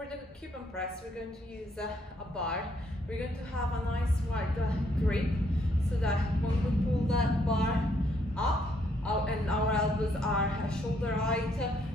for the Cuban press, we're going to use a, a bar. We're going to have a nice wide uh, grip so that when we pull that bar up our, and our elbows are shoulder height,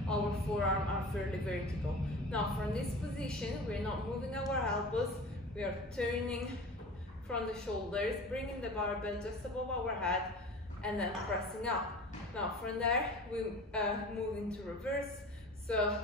our forearm are fairly vertical. Now from this position, we're not moving our elbows, we are turning from the shoulders, bringing the barbell just above our head and then pressing up. Now from there, we uh, move into reverse. So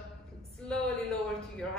slowly lower to your.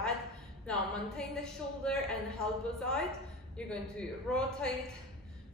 Now maintain the shoulder and elbow side. You're going to rotate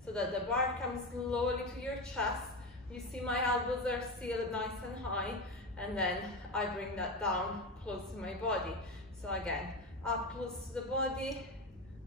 so that the bar comes slowly to your chest. You see my elbows are still nice and high and then I bring that down close to my body. So again, up close to the body,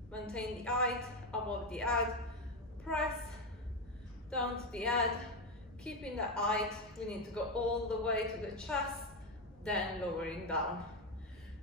maintain the height, above the head, press down to the head, keeping the height. We need to go all the way to the chest, then lowering down.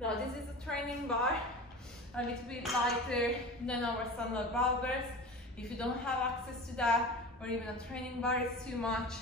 Now this is a training bar, a little bit lighter than our standard barbells. If you don't have access to that, or even a training bar is too much,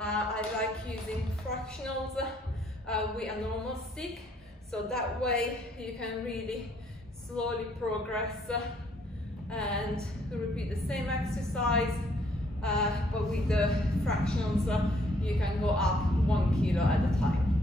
uh, I like using fractionals uh, with a normal stick. So that way you can really slowly progress uh, and repeat the same exercise, uh, but with the fractionals uh, you can go up one kilo at a time.